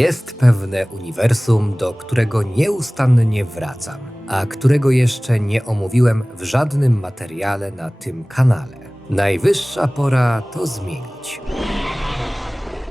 Jest pewne uniwersum, do którego nieustannie wracam, a którego jeszcze nie omówiłem w żadnym materiale na tym kanale. Najwyższa pora to zmienić.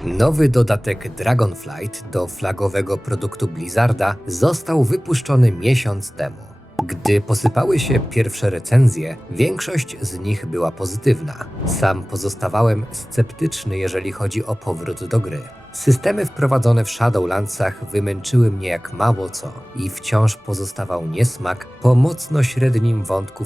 Nowy dodatek Dragonflight do flagowego produktu Blizzarda został wypuszczony miesiąc temu. Gdy posypały się pierwsze recenzje, większość z nich była pozytywna. Sam pozostawałem sceptyczny, jeżeli chodzi o powrót do gry. Systemy wprowadzone w Shadowlandsach wymęczyły mnie jak mało co i wciąż pozostawał niesmak po mocno średnim wątku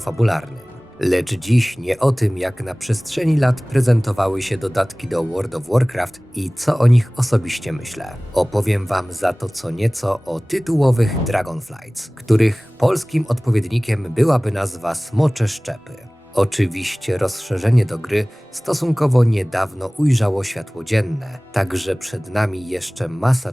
fabularnym. Lecz dziś nie o tym, jak na przestrzeni lat prezentowały się dodatki do World of Warcraft i co o nich osobiście myślę. Opowiem Wam za to co nieco o tytułowych Dragonflights, których polskim odpowiednikiem byłaby nazwa Smocze Szczepy. Oczywiście rozszerzenie do gry stosunkowo niedawno ujrzało światło dzienne, także przed nami jeszcze masa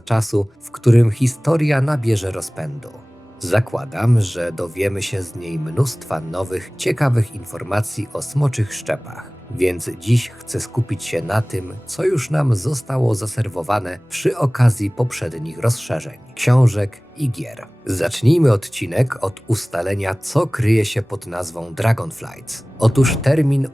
czasu, w którym historia nabierze rozpędu. Zakładam, że dowiemy się z niej mnóstwa nowych, ciekawych informacji o smoczych szczepach. Więc dziś chcę skupić się na tym, co już nam zostało zaserwowane przy okazji poprzednich rozszerzeń, książek i gier. Zacznijmy odcinek od ustalenia, co kryje się pod nazwą Dragonflights. Otóż termin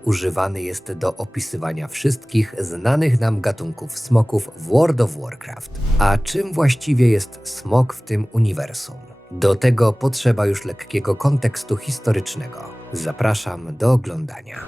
używany jest do opisywania wszystkich znanych nam gatunków smoków w World of Warcraft. A czym właściwie jest smok w tym uniwersum? Do tego potrzeba już lekkiego kontekstu historycznego. Zapraszam do oglądania.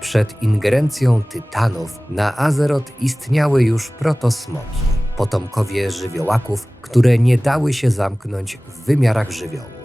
Przed ingerencją tytanów na Azeroth istniały już protosmoki, potomkowie żywiołaków, które nie dały się zamknąć w wymiarach żywiołów.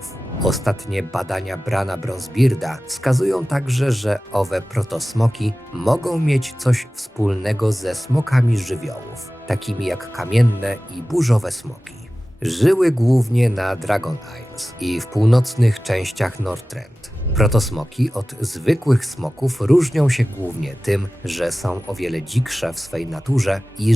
Ostatnie badania Brana Bronzebearda wskazują także, że owe protosmoki mogą mieć coś wspólnego ze smokami żywiołów, takimi jak kamienne i burzowe smoki. Żyły głównie na Dragon Isles i w północnych częściach Northrend. Protosmoki od zwykłych smoków różnią się głównie tym, że są o wiele dziksze w swej naturze i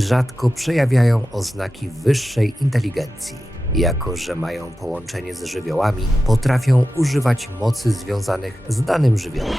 rzadko przejawiają oznaki wyższej inteligencji. Jako, że mają połączenie z żywiołami, potrafią używać mocy związanych z danym żywiołem.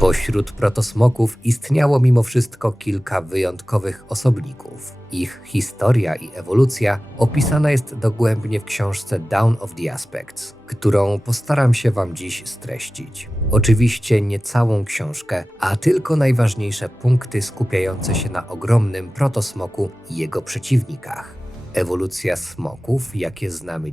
Pośród protosmoków istniało mimo wszystko kilka wyjątkowych osobników. Ich historia i ewolucja opisana jest dogłębnie w książce Down of the Aspects, którą postaram się Wam dziś streścić. Oczywiście nie całą książkę, a tylko najważniejsze punkty skupiające się na ogromnym protosmoku i jego przeciwnikach. Ewolucja smoków, jakie znamy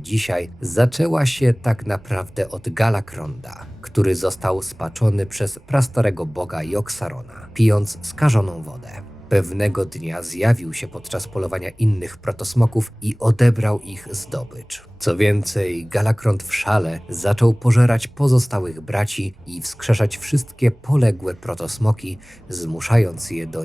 dzisiaj, zaczęła się tak naprawdę od Galakronda, który został spaczony przez prastarego boga Joksarona, pijąc skażoną wodę. Pewnego dnia zjawił się podczas polowania innych protosmoków i odebrał ich zdobycz. Co więcej, Galakrond w szale zaczął pożerać pozostałych braci i wskrzeszać wszystkie poległe protosmoki, zmuszając je do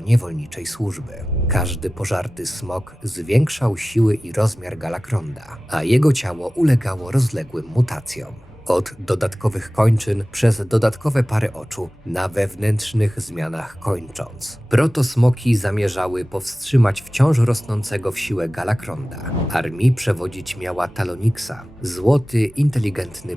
niewolniczej służby. Każdy pożarty smok zwiększał siły i rozmiar Galakronda, a jego ciało ulegało rozległym mutacjom. Od dodatkowych kończyn przez dodatkowe pary oczu, na wewnętrznych zmianach kończąc. Protosmoki zamierzały powstrzymać wciąż rosnącego w siłę Galakronda. Armii przewodzić miała Talonixa, złoty, inteligentny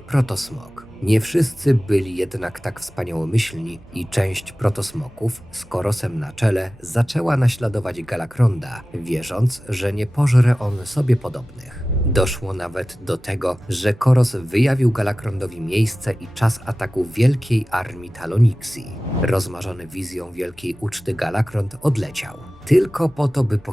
protosmok. Nie wszyscy byli jednak tak wspaniałomyślni i część protosmoków z Korosem na czele zaczęła naśladować Galakronda, wierząc, że nie pożre on sobie podobnych. Doszło nawet do tego, że Koros wyjawił Galakrondowi miejsce i czas ataku wielkiej armii Talonixii. Rozmarzony wizją wielkiej uczty Galakrond odleciał. Tylko po to, by po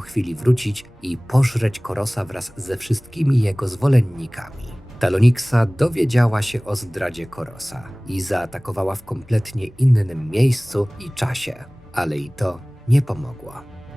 chwili wrócić i pożreć Korosa wraz ze wszystkimi jego zwolennikami. Talonixa dowiedziała się o zdradzie Korosa i zaatakowała w kompletnie innym miejscu i czasie, ale i to nie pomogło.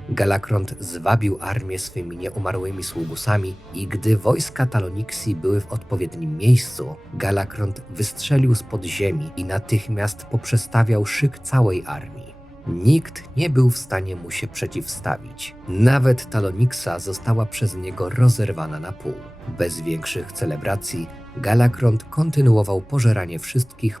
Galakrond zwabił armię swymi nieumarłymi sługusami i gdy wojska Talonixi były w odpowiednim miejscu, Galakrond wystrzelił z podziemi i natychmiast poprzestawiał szyk całej armii. Nikt nie był w stanie mu się przeciwstawić. Nawet Talonixa została przez niego rozerwana na pół. Bez większych celebracji, Galakrond kontynuował pożeranie wszystkich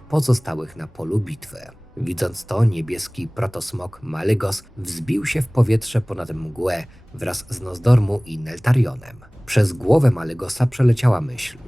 pozostałych na polu bitwy. Widząc to, niebieski protosmok Malygos wzbił się w powietrze ponad mgłę wraz z Nozdormu i Neltarionem. Przez głowę Malygosa przeleciała myśl.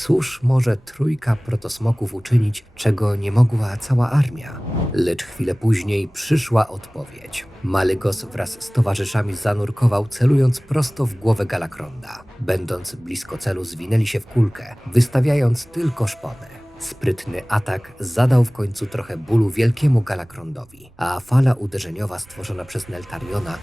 Cóż może trójka protosmoków uczynić, czego nie mogła cała armia? Lecz chwilę później przyszła odpowiedź. Malygos wraz z towarzyszami zanurkował, celując prosto w głowę Galakronda. Będąc blisko celu, zwinęli się w kulkę, wystawiając tylko szpony. Sprytny atak zadał w końcu trochę bólu wielkiemu Galakrondowi, a fala uderzeniowa stworzona przez Neltariona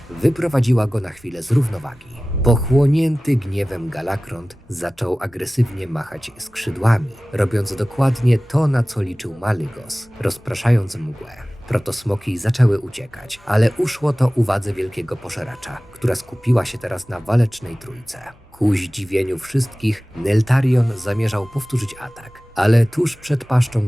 wyprowadziła go na chwilę z równowagi. Pochłonięty gniewem Galakrond zaczął agresywnie machać skrzydłami, robiąc dokładnie to, na co liczył Malygos, rozpraszając mgłę. Protosmoki zaczęły uciekać, ale uszło to uwadze wielkiego pożeracza, która skupiła się teraz na walecznej trójce. Ku zdziwieniu wszystkich, Neltarion zamierzał powtórzyć atak, ale tuż przed paszczą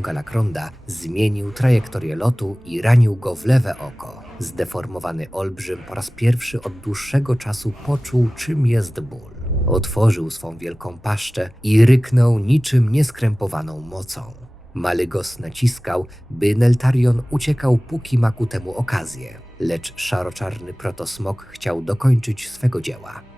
Galakronda zmienił trajektorię lotu i ranił go w lewe oko. Zdeformowany olbrzym po raz pierwszy od dłuższego czasu poczuł, czym jest ból. Otworzył swą wielką paszczę i ryknął niczym nieskrępowaną mocą. Malygos naciskał, by Neltarion uciekał, póki ma ku temu okazję. Lecz szaroczarny protosmok chciał dokończyć swego dzieła.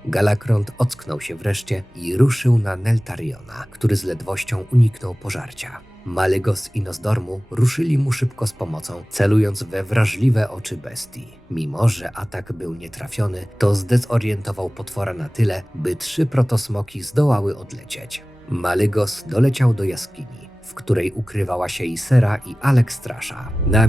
Galakrond ocknął się wreszcie i ruszył na Neltariona, który z ledwością uniknął pożarcia. Malygos i Nozdormu ruszyli mu szybko z pomocą, celując we wrażliwe oczy bestii. Mimo, że atak był nietrafiony, to zdezorientował potwora na tyle, by trzy protosmoki zdołały odlecieć. Malygos doleciał do jaskini, w której ukrywała się Isera i Alekstrasza. Na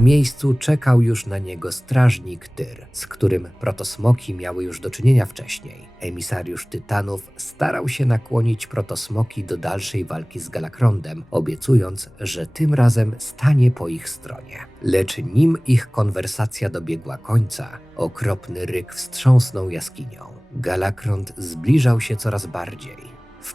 miejscu czekał już na niego strażnik Tyr, z którym protosmoki miały już do czynienia wcześniej. Emisariusz Tytanów starał się nakłonić protosmoki do dalszej walki z Galakrondem, obiecując, że tym razem stanie po ich stronie. Lecz nim ich konwersacja dobiegła końca, okropny ryk wstrząsnął jaskinią. Galakrond zbliżał się coraz bardziej. W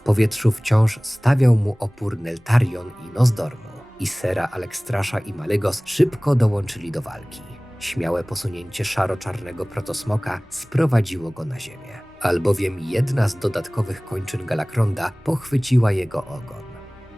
powietrzu wciąż stawiał mu opór Neltarion i Nozdormu. Isera, Alekstrasza i Malygos szybko dołączyli do walki. Śmiałe posunięcie szaro-czarnego protosmoka sprowadziło go na ziemię, albowiem jedna z dodatkowych kończyn Galakronda pochwyciła jego ogon.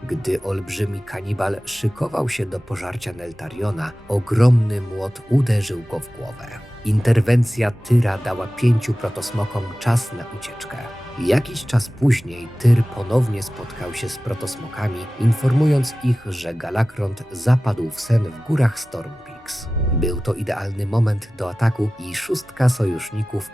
Gdy olbrzymi kanibal szykował się do pożarcia Neltariona, ogromny młot uderzył go w głowę. Interwencja Tyra dała pięciu protosmokom czas na ucieczkę. Jakiś czas później Tyr ponownie spotkał się z protosmokami, informując ich, że Galakrond zapadł w sen w górach Storm Peaks. Był to idealny moment do ataku i szóstka sojuszników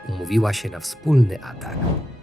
umówiła się na wspólny atak.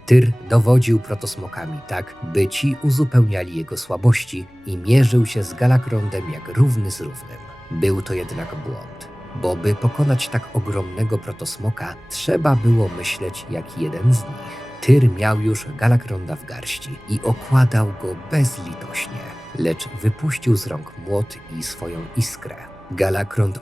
Tyr dowodził protosmokami tak, by ci uzupełniali jego słabości i mierzył się z Galakrondem jak równy z równym. Był to jednak błąd, bo by pokonać tak ogromnego protosmoka, trzeba było myśleć jak jeden z nich. Tyr miał już Galakronda w garści i okładał go bezlitośnie, lecz wypuścił z rąk młot i swoją iskrę. Galakrond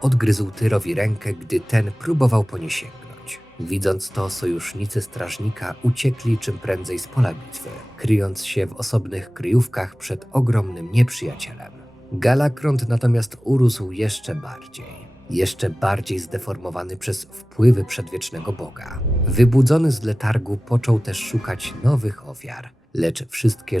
odgryzł Tyrowi rękę, gdy ten próbował po nie sięgnąć. Widząc to, sojusznicy strażnika uciekli czym prędzej z pola bitwy, kryjąc się w osobnych kryjówkach przed ogromnym nieprzyjacielem. Galakrond natomiast urósł jeszcze bardziej jeszcze bardziej zdeformowany przez wpływy przedwiecznego Boga. Wybudzony z letargu począł też szukać nowych ofiar. Lecz wszystkie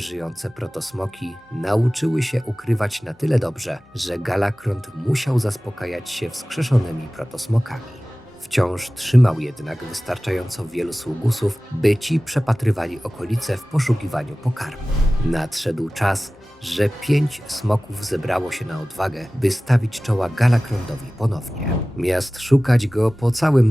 żyjące protosmoki nauczyły się ukrywać na tyle dobrze, że Galakrond musiał zaspokajać się wskrzeszonymi protosmokami. Wciąż trzymał jednak wystarczająco wielu sługusów, by ci przepatrywali okolice w poszukiwaniu pokarmu. Nadszedł czas, że pięć smoków zebrało się na odwagę, by stawić czoła Galakrondowi ponownie. Miast szukać go po całym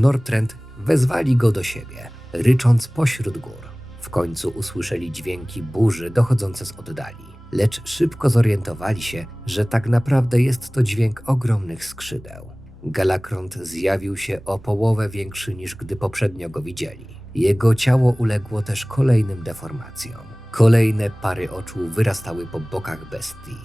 Northrend, wezwali go do siebie, rycząc pośród gór. W końcu usłyszeli dźwięki burzy dochodzące z oddali, lecz szybko zorientowali się, że tak naprawdę jest to dźwięk ogromnych skrzydeł. Galakrond zjawił się o połowę większy niż gdy poprzednio go widzieli. Jego ciało uległo też kolejnym deformacjom. Kolejne pary oczu wyrastały po bokach bestii.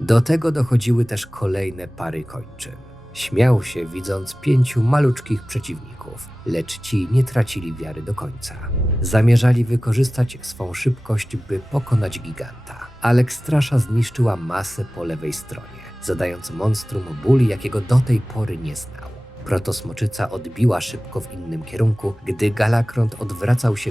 Do tego dochodziły też kolejne pary kończyn. Śmiał się, widząc pięciu maluczkich przeciwników, lecz ci nie tracili wiary do końca. Zamierzali wykorzystać swą szybkość, by pokonać giganta. Alekstrasza zniszczyła masę po lewej stronie, zadając monstrum ból, jakiego do tej pory nie znał. Protosmoczyca odbiła szybko w innym kierunku, gdy Galakrond odwracał się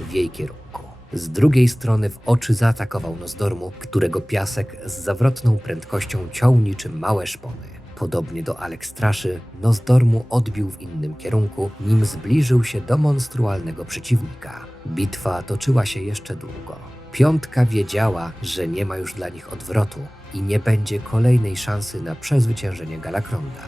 w jej kierunku. Z drugiej strony w oczy zaatakował Nozdormu, którego piasek z zawrotną prędkością ciął niczym małe szpony. Podobnie do Alekstraszy, Nozdormu odbił w innym kierunku, nim zbliżył się do monstrualnego przeciwnika. Bitwa toczyła się jeszcze długo. Piątka wiedziała, że nie ma już dla nich odwrotu i nie będzie kolejnej szansy na przezwyciężenie Galakronda.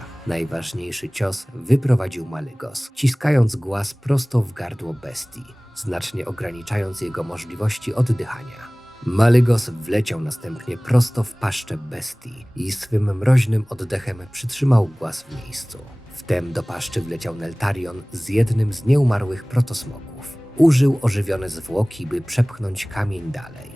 Najważniejszy cios wyprowadził Malygos, ciskając głaz prosto w gardło bestii, znacznie ograniczając jego możliwości oddychania. Malygos wleciał następnie prosto w paszczę bestii i swym mroźnym oddechem przytrzymał głaz w miejscu. Wtem do paszczy wleciał Neltarion z jednym z nieumarłych protosmoków. Użył ożywione zwłoki, by przepchnąć kamień dalej.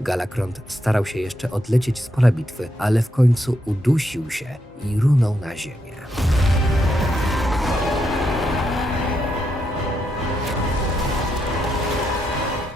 Galakrond starał się jeszcze odlecieć z pola bitwy, ale w końcu udusił się i runął na ziemię.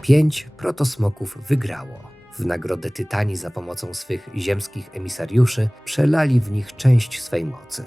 Pięć protosmoków wygrało. W nagrodę Tytani za pomocą swych ziemskich emisariuszy przelali w nich część swej mocy.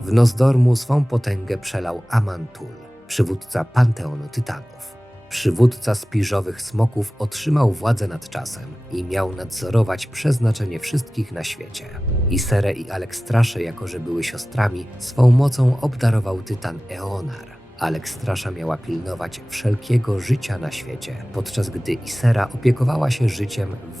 W Nozdormu swą potęgę przelał Amantul, przywódca Panteonu Tytanów. Przywódca spiżowych smoków otrzymał władzę nad czasem i miał nadzorować przeznaczenie wszystkich na świecie. Iserę i Alekstraszę, jako że były siostrami, swą mocą obdarował Tytan Eonar. Alekstrasza miała pilnować wszelkiego życia na świecie, podczas gdy Isera opiekowała się życiem w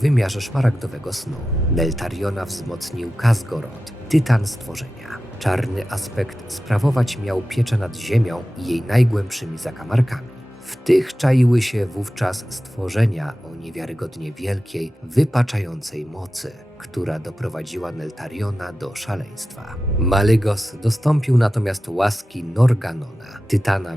wymiarze szmaragdowego snu. Neltariona wzmocnił Kazgorod, tytan stworzenia. Czarny aspekt sprawować miał pieczę nad ziemią i jej najgłębszymi zakamarkami. W tych czaiły się wówczas stworzenia o niewiarygodnie wielkiej, wypaczającej mocy, która doprowadziła Neltariona do szaleństwa. Malygos dostąpił natomiast łaski Norganona, tytana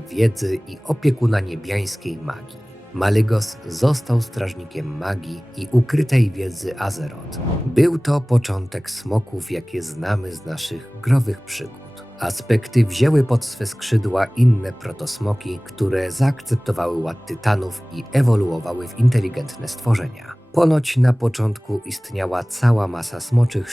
wiedzy i opiekuna niebiańskiej magii. Malygos został strażnikiem magii i ukrytej wiedzy Azeroth. Był to początek smoków, jakie znamy z naszych growych przygód. Aspekty wzięły pod swe skrzydła inne protosmoki, które zaakceptowały ład tytanów i ewoluowały w inteligentne stworzenia. Ponoć na początku istniała cała masa smoczych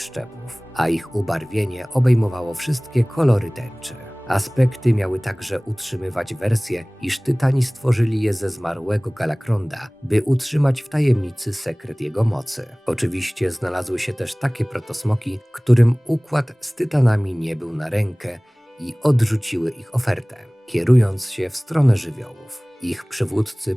szczepów, a ich ubarwienie obejmowało wszystkie kolory tęczy. Aspekty miały także utrzymywać wersję, iż Tytani stworzyli je ze zmarłego Galakronda, by utrzymać w tajemnicy sekret jego mocy. Oczywiście znalazły się też takie protosmoki, którym układ z Tytanami nie był na rękę i odrzuciły ich ofertę, kierując się w stronę żywiołów. Ich przywódcy,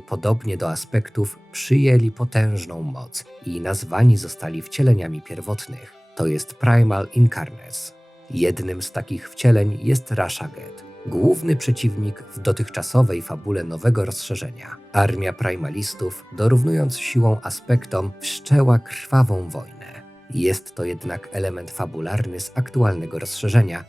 podobnie do aspektów, przyjęli potężną moc i nazwani zostali wcieleniami pierwotnych, to jest Primal Incarnates. Jednym z takich wcieleń jest Rashaget, główny przeciwnik w dotychczasowej fabule nowego rozszerzenia. Armia primalistów, dorównując siłą aspektom, wszczęła krwawą wojnę. Jest to jednak element fabularny z aktualnego rozszerzenia,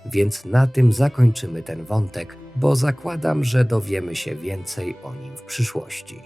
więc na tym zakończymy ten wątek, bo zakładam, że dowiemy się więcej o nim w przyszłości.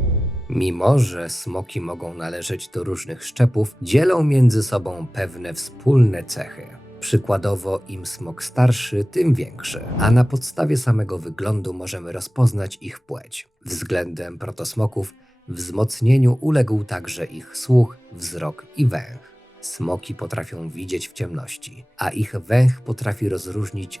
Mimo, że smoki mogą należeć do różnych szczepów, dzielą między sobą pewne wspólne cechy. Przykładowo, im smok starszy, tym większy, a na podstawie samego wyglądu możemy rozpoznać ich płeć. Względem protosmoków wzmocnieniu uległ także ich słuch, wzrok i węch. Smoki potrafią widzieć w ciemności, a ich węch potrafi rozróżnić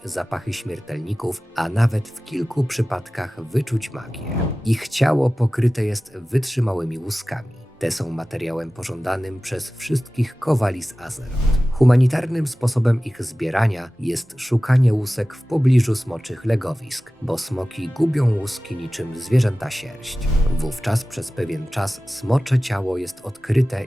zapachy śmiertelników, a nawet w kilku przypadkach wyczuć magię. Ich ciało pokryte jest wytrzymałymi łuskami. Te są materiałem pożądanym przez wszystkich kowali z Azeroth. Humanitarnym sposobem ich zbierania jest szukanie łusek w pobliżu smoczych legowisk, bo smoki gubią łuski niczym zwierzęta sierść. Wówczas przez pewien czas smocze ciało jest odkryte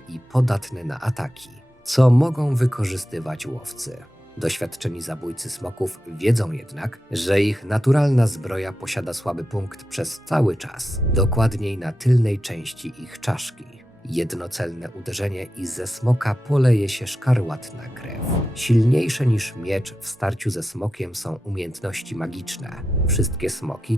i podatne na ataki co mogą wykorzystywać łowcy. Doświadczeni zabójcy smoków wiedzą jednak, że ich naturalna zbroja posiada słaby punkt przez cały czas, dokładniej na tylnej części ich czaszki. Jednocelne uderzenie i ze smoka poleje się szkarłatna krew. Silniejsze niż miecz w starciu ze smokiem są umiejętności magiczne. Wszystkie smoki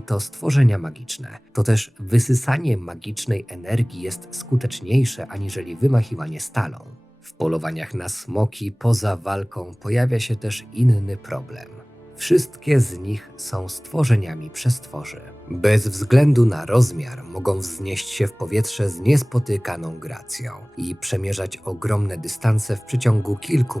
to stworzenia magiczne. To też wysysanie magicznej energii jest skuteczniejsze aniżeli wymachiwanie stalą. W polowaniach na smoki poza walką pojawia się też inny problem. Wszystkie z nich są stworzeniami przestworzy. Bez względu na rozmiar mogą wznieść się w powietrze z niespotykaną gracją i przemierzać ogromne dystanse w przeciągu kilku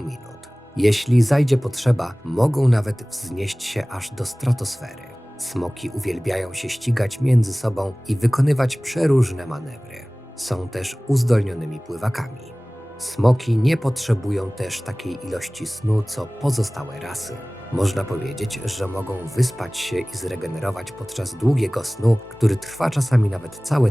minut. Jeśli zajdzie potrzeba, mogą nawet wznieść się aż do stratosfery. Smoki uwielbiają się ścigać między sobą i wykonywać przeróżne manewry. Są też uzdolnionymi pływakami. Smoki nie potrzebują też takiej ilości snu co pozostałe rasy. Można powiedzieć, że mogą wyspać się i zregenerować podczas długiego snu, który trwa czasami nawet całe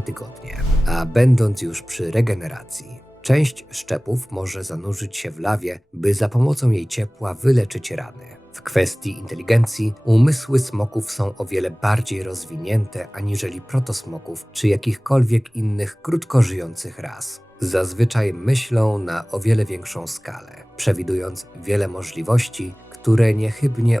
tygodnie. A będąc już przy regeneracji, część szczepów może zanurzyć się w lawie, by za pomocą jej ciepła wyleczyć rany. W kwestii inteligencji umysły smoków są o wiele bardziej rozwinięte aniżeli protosmoków czy jakichkolwiek innych krótko żyjących ras. Zazwyczaj myślą na o wiele większą skalę, przewidując wiele możliwości, które niechybnie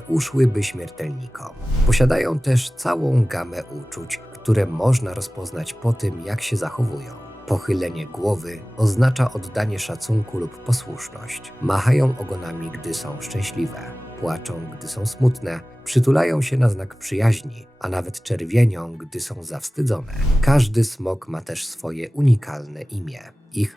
uszłyby śmiertelnikom. Posiadają też całą gamę uczuć, które można rozpoznać po tym, jak się zachowują. Pochylenie głowy oznacza oddanie szacunku lub posłuszność. Machają ogonami, gdy są szczęśliwe. Płaczą, gdy są smutne. Przytulają się na znak przyjaźni, a nawet czerwienią, gdy są zawstydzone. Każdy smok ma też swoje unikalne imię. Ich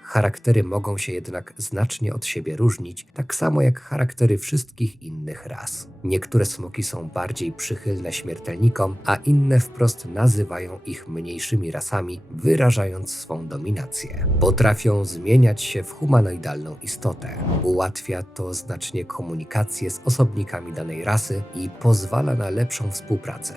charaktery mogą się jednak znacznie od siebie różnić, tak samo jak charaktery wszystkich innych ras. Niektóre smoki są bardziej przychylne śmiertelnikom, a inne wprost nazywają ich mniejszymi rasami, wyrażając swą dominację. Potrafią zmieniać się w humanoidalną istotę. Ułatwia to znacznie komunikację z osobnikami danej rasy i pozwala na lepszą współpracę,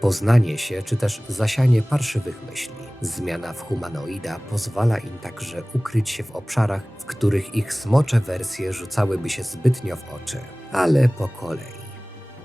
poznanie się czy też zasianie parszywych myśli. Zmiana w humanoida pozwala im także ukryć się w obszarach, w których ich smocze wersje rzucałyby się zbytnio w oczy. Ale po kolei.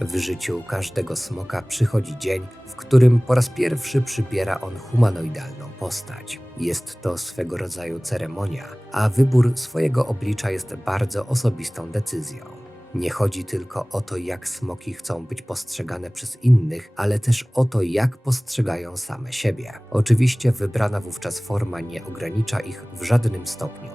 W życiu każdego smoka przychodzi dzień, w którym po raz pierwszy przybiera on humanoidalną postać. Jest to swego rodzaju ceremonia, a wybór swojego oblicza jest bardzo osobistą decyzją. Nie chodzi tylko o to, jak smoki chcą być postrzegane przez innych, ale też o to, jak postrzegają same siebie. Oczywiście wybrana wówczas forma nie ogranicza ich w żadnym stopniu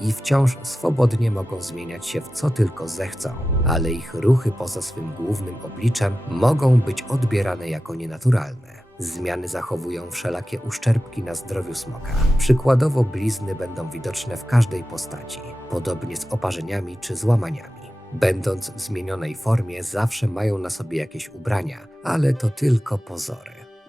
i wciąż swobodnie mogą zmieniać się w co tylko zechcą, ale ich ruchy poza swym głównym obliczem mogą być odbierane jako nienaturalne. Zmiany zachowują wszelakie uszczerbki na zdrowiu smoka. Przykładowo blizny będą widoczne w każdej postaci, podobnie z oparzeniami czy złamaniami. Będąc w zmienionej formie, zawsze mają na sobie jakieś ubrania, ale to tylko pozory.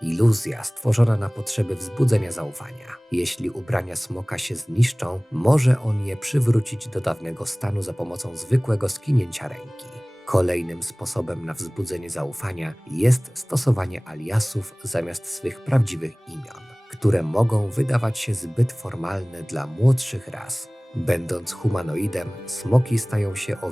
Iluzja stworzona na potrzeby wzbudzenia zaufania. Jeśli ubrania smoka się zniszczą, może on je przywrócić do dawnego stanu za pomocą zwykłego skinięcia ręki. Kolejnym sposobem na wzbudzenie zaufania jest stosowanie aliasów zamiast swych prawdziwych imion, które mogą wydawać się zbyt formalne dla młodszych ras. Będąc humanoidem, smoki stają się o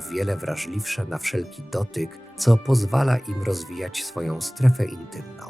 wiele wrażliwsze na wszelki dotyk, co pozwala im rozwijać swoją strefę intymną.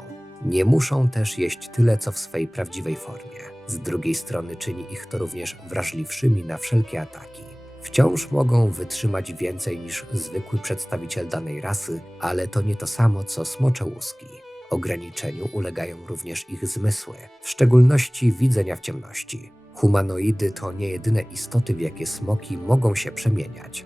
Nie muszą też jeść tyle, co w swej prawdziwej formie. Z drugiej strony czyni ich to również wrażliwszymi na wszelkie ataki. Wciąż mogą wytrzymać więcej niż zwykły przedstawiciel danej rasy, ale to nie to samo co smocze łuski. Ograniczeniu ulegają również ich zmysły, w szczególności widzenia w ciemności. Humanoidy to nie jedyne istoty, w jakie smoki mogą się przemieniać.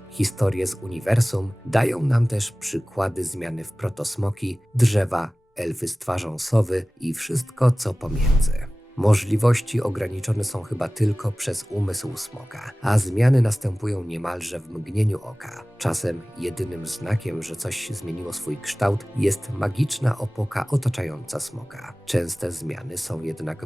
Historie z uniwersum dają nam też przykłady zmiany w protosmoki, drzewa, elfy z twarzą sowy i wszystko co pomiędzy. Możliwości ograniczone są chyba tylko przez umysł smoka, a zmiany następują niemalże w mgnieniu oka. Czasem jedynym znakiem, że coś zmieniło swój kształt, jest magiczna opoka otaczająca smoka. Częste zmiany są jednak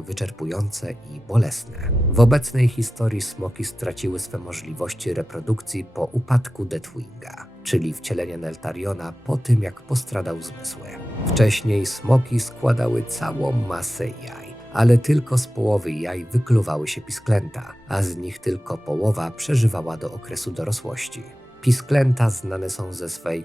wyczerpujące i bolesne. W obecnej historii smoki straciły swe możliwości reprodukcji po upadku Deathwinga, czyli wcielenia Neltariona po tym, jak postradał zmysły. Wcześniej smoki składały całą masę jaj ale tylko z połowy jaj wykluwały się pisklęta, a z nich tylko połowa przeżywała do okresu dorosłości. Pisklęta znane są ze swej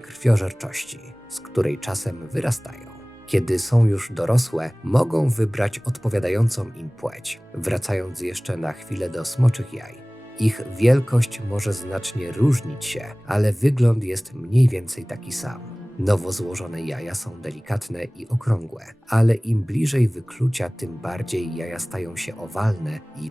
krwiożerczości, z której czasem wyrastają. Kiedy są już dorosłe, mogą wybrać odpowiadającą im płeć, wracając jeszcze na chwilę do smoczych jaj. Ich wielkość może znacznie różnić się, ale wygląd jest mniej więcej taki sam. Nowo złożone jaja są delikatne i okrągłe, ale im bliżej wyklucia, tym bardziej jaja stają się owalne i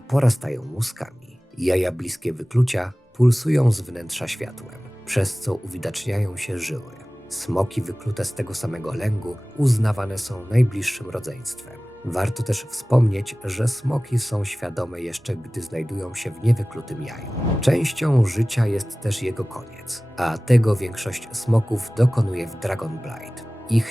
porastają łuskami. Jaja bliskie wyklucia pulsują z wnętrza światłem, przez co uwidaczniają się żyły. Smoki wyklute z tego samego lęgu uznawane są najbliższym rodzeństwem. Warto też wspomnieć, że smoki są świadome jeszcze, gdy znajdują się w niewyklutym jaju. Częścią życia jest też jego koniec, a tego większość smoków dokonuje w Dragon Blight. Ich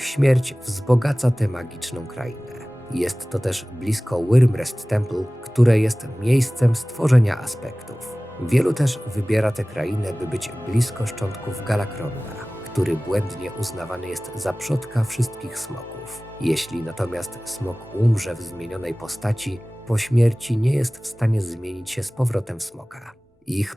śmierć wzbogaca tę magiczną krainę. Jest to też blisko Wyrmrest Temple, które jest miejscem stworzenia aspektów. Wielu też wybiera tę krainę, by być blisko szczątków Galakronda, który błędnie uznawany jest za przodka wszystkich smoków. Jeśli natomiast smok umrze w zmienionej postaci, po śmierci nie jest w stanie zmienić się z powrotem w smoka. Ich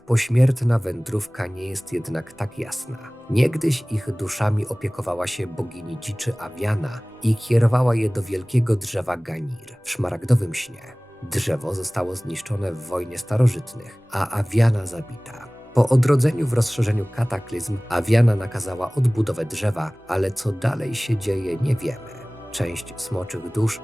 pośmiertna wędrówka nie jest jednak tak jasna. Niegdyś ich duszami opiekowała się bogini dziczy Aviana i kierowała je do wielkiego drzewa Ganir w szmaragdowym śnie. Drzewo zostało zniszczone w wojnie starożytnych, a Aviana zabita. Po odrodzeniu w rozszerzeniu kataklizm Aviana nakazała odbudowę drzewa, ale co dalej się dzieje nie wiemy. Część smoczych dusz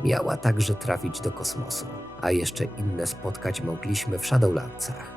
miała także trafić do kosmosu, a jeszcze inne spotkać mogliśmy w Shadowlandsach.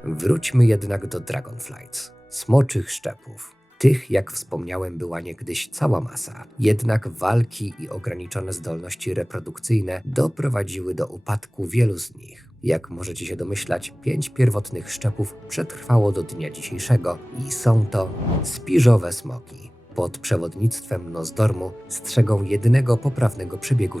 Wróćmy jednak do Dragonflights, smoczych szczepów. Tych, jak wspomniałem, była niegdyś cała masa. Jednak walki i ograniczone zdolności reprodukcyjne doprowadziły do upadku wielu z nich. Jak możecie się domyślać, pięć pierwotnych szczepów przetrwało do dnia dzisiejszego i są to spiżowe smoki pod przewodnictwem Nozdormu strzegą jedynego poprawnego przebiegu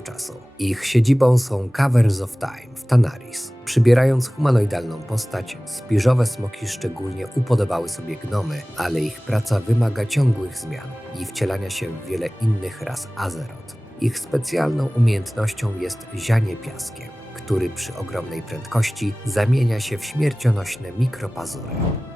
czasu. Ich siedzibą są Caverns of Time w Tanaris. Przybierając humanoidalną postać, spiżowe smoki szczególnie upodobały sobie gnomy, ale ich praca wymaga ciągłych zmian i wcielania się w wiele innych ras Azeroth. Ich specjalną umiejętnością jest zianie piaskiem który przy ogromnej prędkości zamienia się w śmiercionośne mikropazury.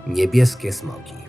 Niebieskie smoki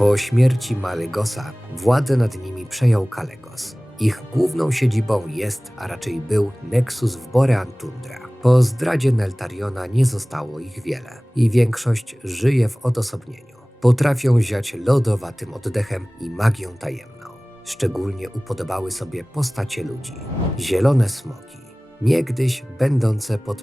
po śmierci Malegosa władzę nad nimi przejął Kalegos. Ich główną siedzibą jest, a raczej był, Nexus w Borean Tundra. Po zdradzie Neltariona nie zostało ich wiele i większość żyje w odosobnieniu. Potrafią ziać lodowatym oddechem i magią tajemną. Szczególnie upodobały sobie postacie ludzi. Zielone smoki, niegdyś będące pod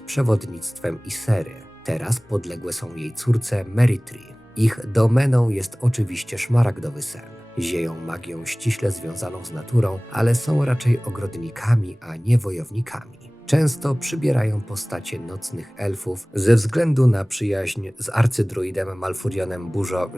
przewodnictwem Isery, teraz podległe są jej córce Meritri. Ich domeną jest oczywiście szmaragdowy sen. Zieją magią ściśle związaną z naturą, ale są raczej ogrodnikami, a nie wojownikami. Często przybierają postacie nocnych elfów ze względu na przyjaźń z arcydruidem Malfurionem Burzo,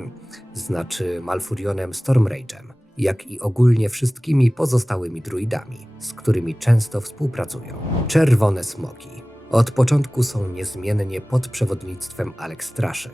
znaczy Malfurionem Stormrage'em, jak i ogólnie wszystkimi pozostałymi druidami, z którymi często współpracują. Czerwone smoki. Od początku są niezmiennie pod przewodnictwem Alekstraszy,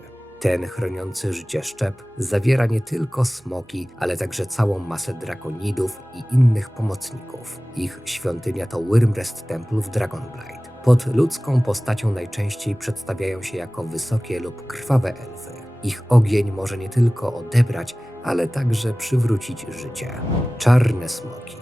ten chroniący życie szczep zawiera nie tylko smoki, ale także całą masę drakonidów i innych pomocników. Ich świątynia to Wyrmrest Temple w Dragonblight. Pod ludzką postacią najczęściej przedstawiają się jako wysokie lub krwawe elfy. Ich ogień może nie tylko odebrać, ale także przywrócić życie. Czarne smoki.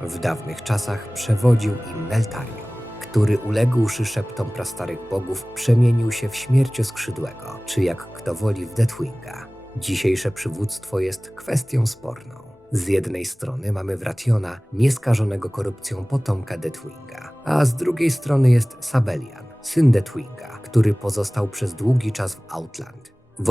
W dawnych czasach przewodził im Neltarion który uległszy szeptom prastarych bogów, przemienił się w śmiercioskrzydłego, czy jak kto woli w Deathwinga. Dzisiejsze przywództwo jest kwestią sporną. Z jednej strony mamy Wrationa, nieskażonego korupcją potomka Deathwinga, a z drugiej strony jest Sabelian, syn Deathwinga, który pozostał przez długi czas w Outland. W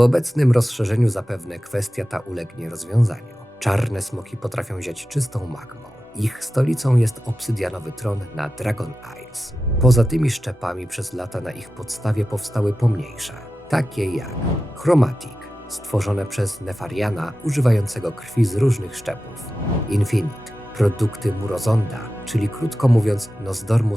obecnym rozszerzeniu zapewne kwestia ta ulegnie rozwiązaniu. Czarne smoki potrafią ziać czystą magmą. Ich stolicą jest obsydianowy tron na Dragon Isles. Poza tymi szczepami przez lata na ich podstawie powstały pomniejsze, takie jak Chromatic, stworzone przez Nefariana używającego krwi z różnych szczepów, Infinite, produkty Murozonda, czyli krótko mówiąc Nozdormu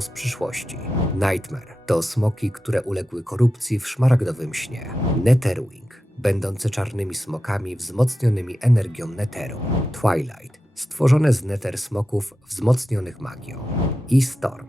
z przyszłości, Nightmare, to smoki, które uległy korupcji w szmaragdowym śnie, Netherwing, będące czarnymi smokami wzmocnionymi energią Netheru, Twilight, stworzone z neter smoków wzmocnionych magią i Storm,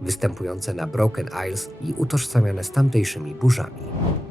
występujące na Broken Isles i utożsamiane z tamtejszymi burzami.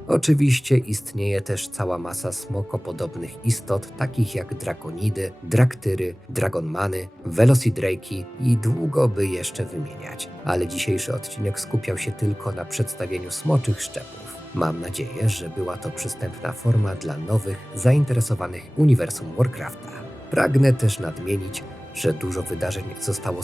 Oczywiście istnieje też cała masa smokopodobnych istot, takich jak drakonidy, draktyry, dragonmany, velocidraki i długo by jeszcze wymieniać, ale dzisiejszy odcinek skupiał się tylko na przedstawieniu smoczych szczepów. Mam nadzieję, że była to przystępna forma dla nowych, zainteresowanych uniwersum Warcrafta. Pragnę też nadmienić, że dużo wydarzeń zostało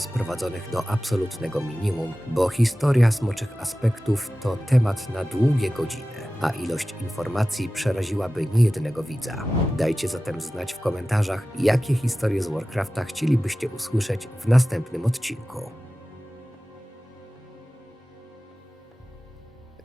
sprowadzonych do absolutnego minimum, bo historia smoczych aspektów to temat na długie godziny, a ilość informacji przeraziłaby niejednego widza. Dajcie zatem znać w komentarzach, jakie historie z Warcrafta chcielibyście usłyszeć w następnym odcinku.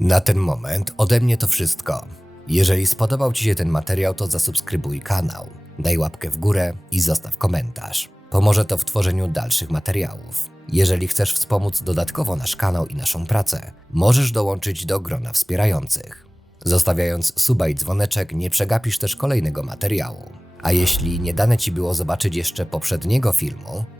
Na ten moment ode mnie to wszystko. Jeżeli spodobał Ci się ten materiał, to zasubskrybuj kanał, daj łapkę w górę i zostaw komentarz. Pomoże to w tworzeniu dalszych materiałów. Jeżeli chcesz wspomóc dodatkowo nasz kanał i naszą pracę, możesz dołączyć do grona wspierających. Zostawiając suba i dzwoneczek, nie przegapisz też kolejnego materiału. A jeśli nie dane Ci było zobaczyć jeszcze poprzedniego filmu,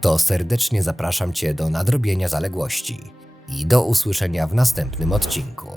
to serdecznie zapraszam Cię do nadrobienia zaległości i do usłyszenia w następnym odcinku.